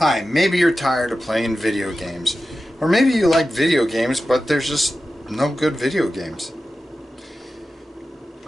Hi, maybe you're tired of playing video games. Or maybe you like video games, but there's just no good video games.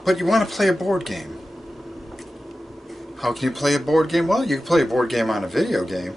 But you want to play a board game. How can you play a board game? Well, you can play a board game on a video game,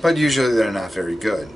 but usually they're not very good.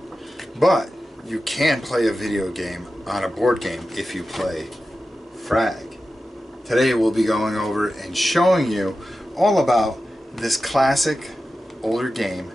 But you can play a video game on a board game if you play Frag. Today we'll be going over and showing you all about this classic older game,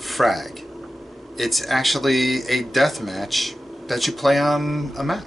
Frag. It's actually a death match that you play on a map.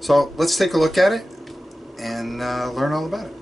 So let's take a look at it and uh, learn all about it.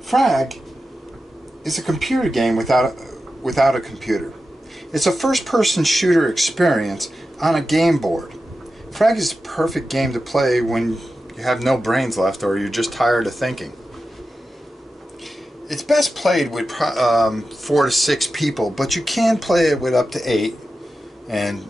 Frag is a computer game without without a computer. It's a first-person shooter experience on a game board. Frag is a perfect game to play when you have no brains left or you're just tired of thinking. It's best played with um, four to six people, but you can play it with up to eight, and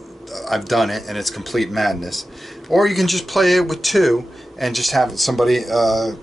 I've done it, and it's complete madness. Or you can just play it with two and just have somebody uh,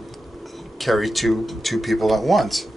carry two two people at once.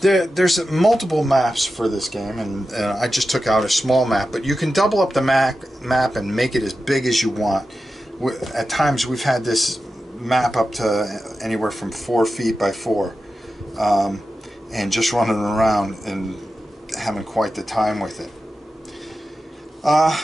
There, there's multiple maps for this game, and, and, I just took out a small map, but you can double up the map, map and make it as big as you want. At times, we've had this map up to anywhere from four feet by four, um, and just running around and having quite the time with it. Uh,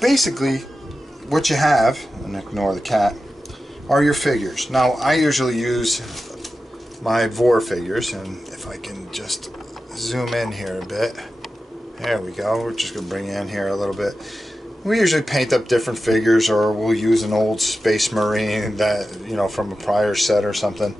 basically, what you have, and ignore the cat, are your figures. Now, I usually use my Vor figures, and if I can just zoom in here a bit. There we go. We're just going to bring in here a little bit. We usually paint up different figures or we'll use an old Space Marine that, you know, from a prior set or something.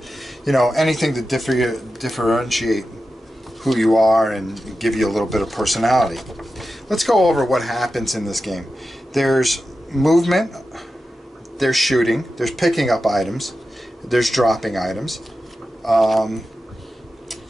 You know, anything to differ differentiate who you are and give you a little bit of personality. Let's go over what happens in this game. There's movement, there's shooting, there's picking up items, there's dropping items. Um,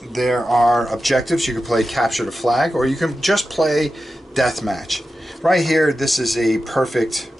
there are objectives. You can play capture the flag, or you can just play deathmatch. Right here, this is a perfect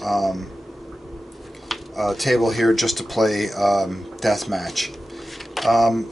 um, uh, table here just to play um, deathmatch. Um,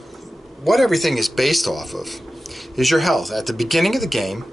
what everything is based off of is your health. At the beginning of the game,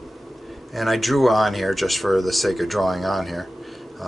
and I drew on here just for the sake of drawing on here,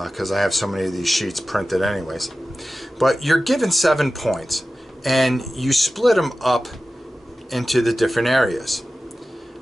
because uh, I have so many of these sheets printed anyways. But you're given seven points, and you split them up into the different areas.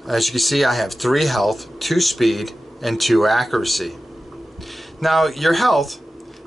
As you can see, I have 3 health, 2 speed, and 2 accuracy. Now, your health,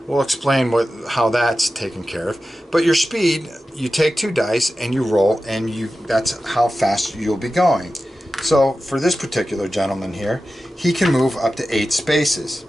we'll explain what how that's taken care of, but your speed, you take 2 dice and you roll, and you that's how fast you'll be going. So, for this particular gentleman here, he can move up to 8 spaces.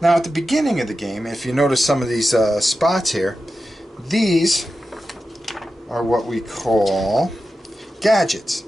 Now, at the beginning of the game, if you notice some of these uh, spots here, these are what we call gadgets.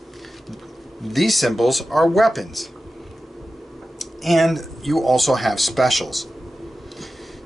These symbols are weapons. And you also have specials.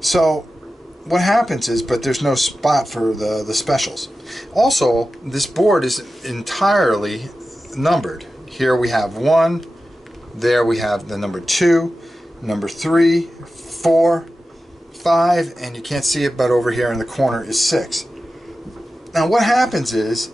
So what happens is, but there's no spot for the, the specials. Also, this board is entirely numbered. Here we have one, there we have the number two, number three, four, five, and you can't see it, but over here in the corner is six. Now what happens is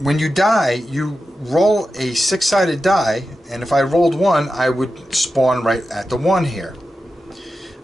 when you die you roll a six-sided die and if I rolled one I would spawn right at the one here.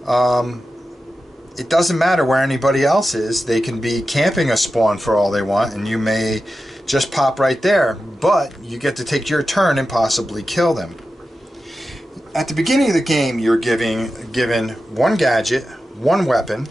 Um, it doesn't matter where anybody else is they can be camping a spawn for all they want and you may just pop right there but you get to take your turn and possibly kill them. At the beginning of the game you're giving given one gadget, one weapon,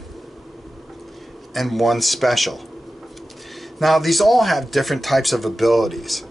and one special. Now these all have different types of abilities.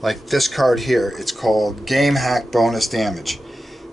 Like this card here, it's called Game Hack Bonus Damage.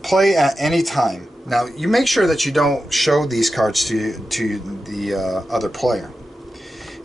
Play at any time. Now you make sure that you don't show these cards to, to the uh, other player.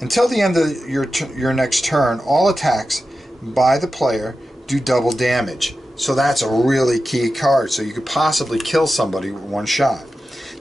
Until the end of your, your next turn, all attacks by the player do double damage. So that's a really key card. So you could possibly kill somebody with one shot.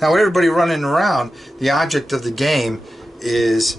Now everybody running around, the object of the game is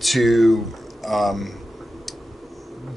to um,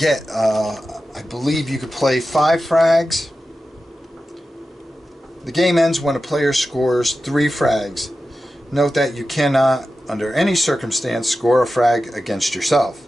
get, uh, I believe you could play five frags. The game ends when a player scores three frags. Note that you cannot, under any circumstance, score a frag against yourself.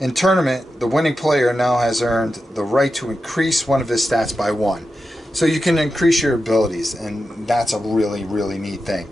In tournament, the winning player now has earned the right to increase one of his stats by one. So you can increase your abilities, and that's a really, really neat thing.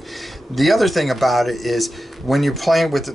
The other thing about it is when you're playing with,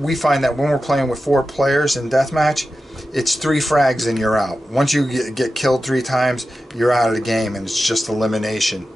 we find that when we're playing with four players in deathmatch, it's three frags and you're out. Once you get killed three times, you're out of the game, and it's just elimination.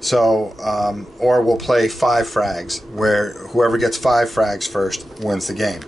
So, um, or we'll play five frags, where whoever gets five frags first wins the game.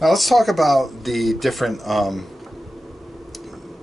Now let's talk about the different, um,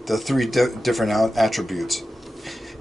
the three di different attributes.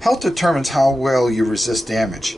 Health determines how well you resist damage,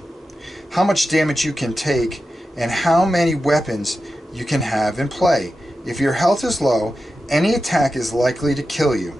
how much damage you can take, and how many weapons you can have in play. If your health is low, any attack is likely to kill you,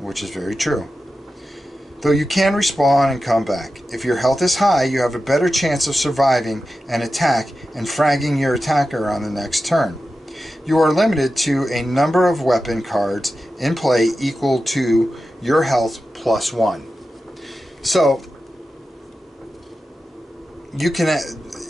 which is very true though you can respawn and come back. If your health is high, you have a better chance of surviving an attack and fragging your attacker on the next turn. You are limited to a number of weapon cards in play equal to your health plus one. So, you can,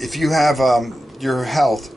if you have um, your health,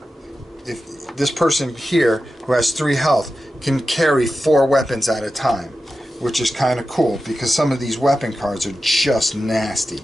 if this person here who has three health can carry four weapons at a time which is kind of cool because some of these weapon cards are just nasty.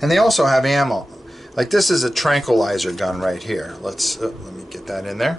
And they also have ammo. Like this is a tranquilizer gun right here. Let's uh, let me get that in there.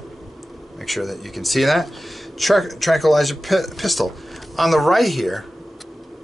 Make sure that you can see that. Tra tranquilizer pi pistol. On the right here,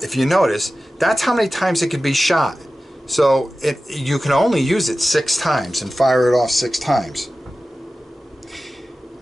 if you notice, that's how many times it can be shot. So it, you can only use it six times and fire it off six times.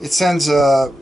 It sends a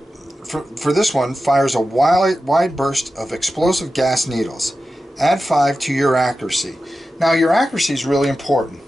for, for this one, fires a wide, wide burst of explosive gas needles. Add 5 to your accuracy. Now, your accuracy is really important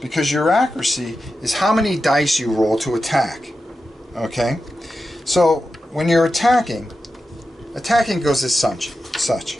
because your accuracy is how many dice you roll to attack. Okay? So, when you're attacking, attacking goes as such. such.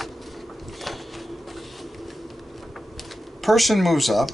Person moves up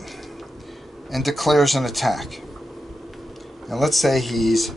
and declares an attack. And let's say he's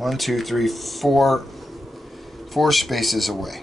one, two, three, four four spaces away.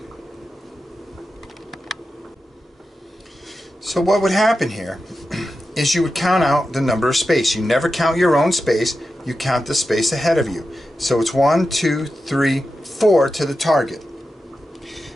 So what would happen here is you would count out the number of space. You never count your own space, you count the space ahead of you. So it's one, two, three, four to the target.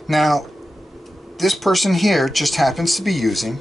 Now, this person here just happens to be using,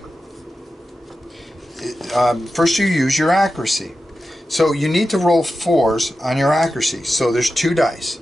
um, first you use your accuracy. So you need to roll fours on your accuracy. So there's two dice.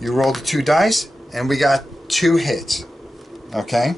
You roll the two dice, and we got two hits. Okay?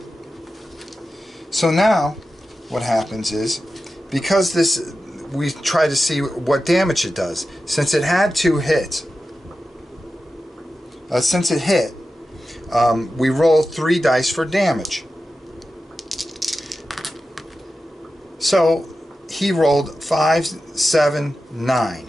So now, what happens is, because this, we try to see what damage it does. Since it had two hits, uh, since it hit, um, we roll three dice for damage. So he rolled five, seven, nine.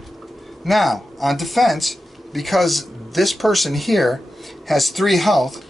Now, on defense, because this person here has three health,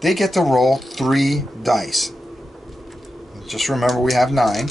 they get to roll three dice. Just remember we have nine.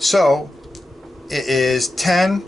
So it is 10,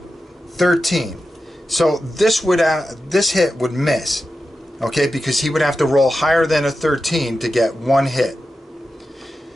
13. So this would uh, this hit would miss, okay, because he would have to roll higher than a 13 to get one hit.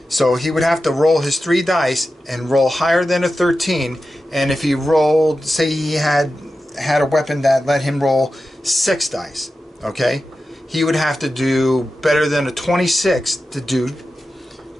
So he would have to roll his three dice and roll higher than a 13. And if he rolled, say he had had a weapon that let him roll six dice, okay, he would have to do better than a 26 to do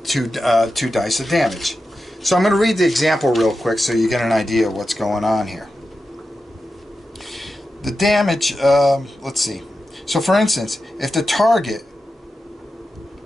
two, uh, two dice of damage. So I'm going to read the example real quick so you get an idea of what's going on here. The damage, uh, let's see. So for instance, if the target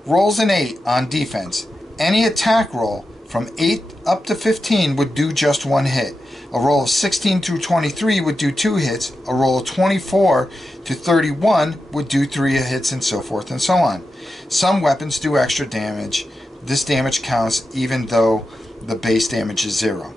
rolls an 8 on defense, any attack roll from 8 up to 15 would do just one hit. A roll of 16 through 23 would do two hits. A roll of 24 to 31 would do three hits, and so forth and so on. Some weapons do extra damage. This damage counts even though the base damage is zero.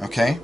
Okay?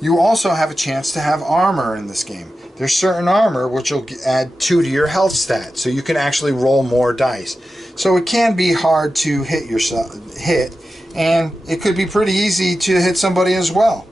You also have a chance to have armor in this game. There's certain armor which will add 2 to your health stat, so you can actually roll more dice. So it can be hard to hit yourself hit and it could be pretty easy to hit somebody as well.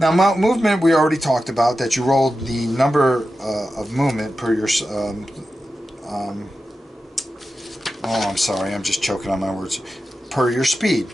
Now, mount movement we already talked about that you rolled the number uh, of movement per your. Um, um, oh, I'm sorry, I'm just choking on my words. per your speed.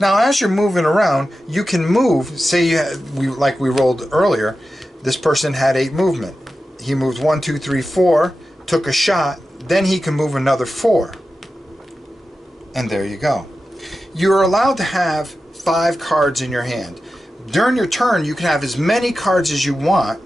Now, as you're moving around, you can move. Say you we like we rolled earlier. This person had eight movement. He moved one, two, three, four. Took a shot. Then he can move another four. And there you go. You're allowed to have five cards in your hand. During your turn, you can have as many cards as you want,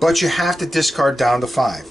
but you have to discard down to five.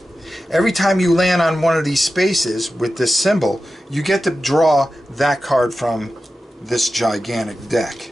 Every time you land on one of these spaces with this symbol, you get to draw that card from this gigantic deck.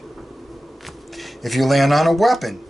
If you land on a weapon,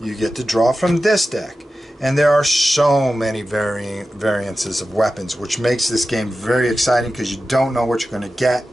you get to draw from this deck. And there are so many vari variances of weapons, which makes this game very exciting because you don't know what you're going to get.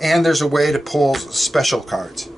And there's a way to pull special cards.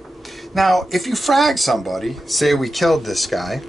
Now, if you frag somebody, say we killed this guy,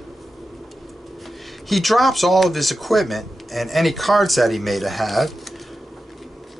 he drops all of his equipment and any cards that he may have had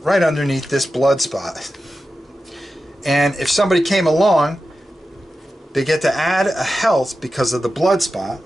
right underneath this blood spot. And if somebody came along, they get to add a health because of the blood spot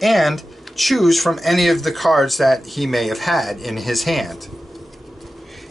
and choose from any of the cards that he may have had in his hand.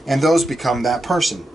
And those become that person.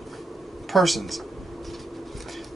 Persons.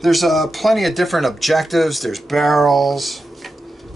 There's uh, plenty of different objectives. There's barrels.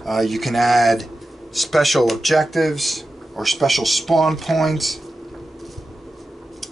Uh, you can add special objectives or special spawn points.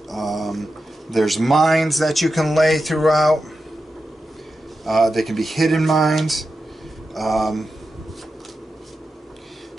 Um, there's mines that you can lay throughout. Uh, they can be hidden mines. Um,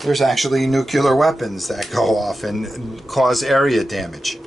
there's actually nuclear weapons that go off and cause area damage.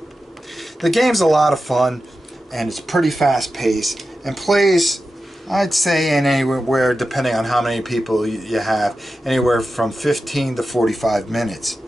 The game's a lot of fun and it's pretty fast paced and plays I'd say in anywhere depending on how many people you have anywhere from 15 to 45 minutes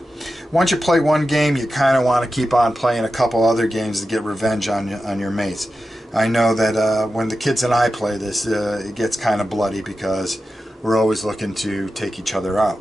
once you play one game you kind of want to keep on playing a couple other games to get revenge on, on your mates I know that uh, when the kids and I play this uh, it gets kind of bloody because we're always looking to take each other out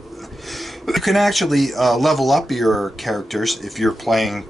you can actually uh, level up your characters if you're playing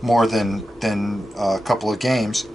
more than, than a couple of games.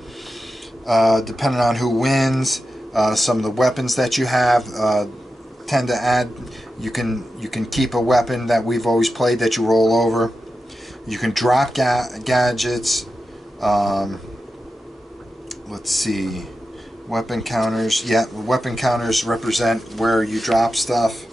Uh, depending on who wins, uh, some of the weapons that you have uh, tend to add. You can you can keep a weapon that we've always played that you roll over. You can drop ga gadgets. Um, let's see, weapon counters. Yeah, weapon counters represent where you drop stuff.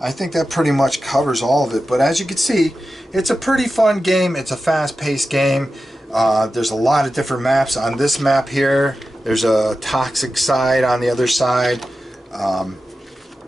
I think that pretty much covers all of it. But as you can see, it's a pretty fun game. It's a fast-paced game. Uh, there's a lot of different maps. On this map here, there's a toxic side on the other side. Um,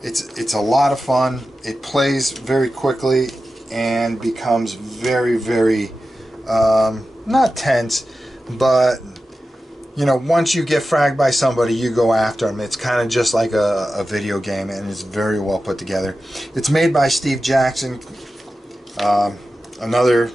it's, it's a lot of fun. It plays very quickly and becomes very, very, um, not tense, but you know, once you get fragged by somebody, you go after them. It's kind of just like a, a, video game, and it's very well put together. It's made by Steve Jackson. Um, another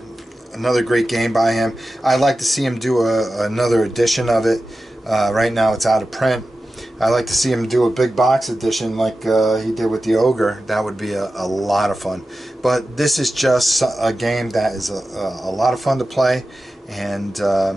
another great game by him. I'd like to see him do a, another edition of it. Uh, right now, it's out of print. I'd like to see him do a big box edition like uh, he did with the Ogre. That would be a, a, lot of fun. But this is just a game that is a, a lot of fun to play, and. Uh,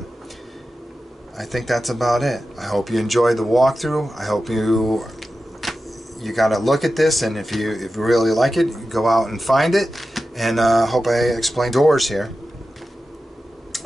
I think that's about it. I hope you enjoyed the walkthrough. I hope you you got to look at this and if you if you really like it, go out and find it. And I uh, hope I explained doors here.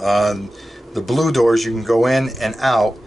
Um, the blue doors you can go in and out.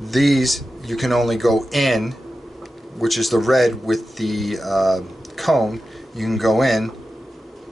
These you can only go in, which is the red with the uh, cone. You can go in,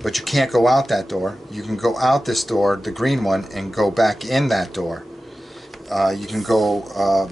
but you can't go out that door. You can go out this door, the green one, and go back in that door uh, you can go uh,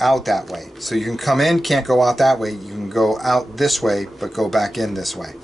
out that way. So you can come in, can't go out that way. You can go out this way, but go back in this way.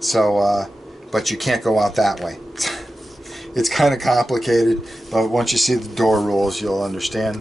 So, uh, but you can't go out that way. it's kind of complicated, but once you see the door rules, you'll understand.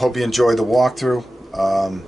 Hope you enjoyed the walkthrough. Um,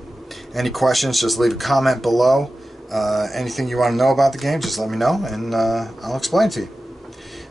any questions, just leave a comment below. Uh, anything you want to know about the game, just let me know, and uh, I'll explain to you.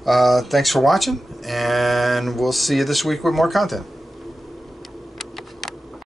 Uh, thanks for watching, and we'll see you this week with more content.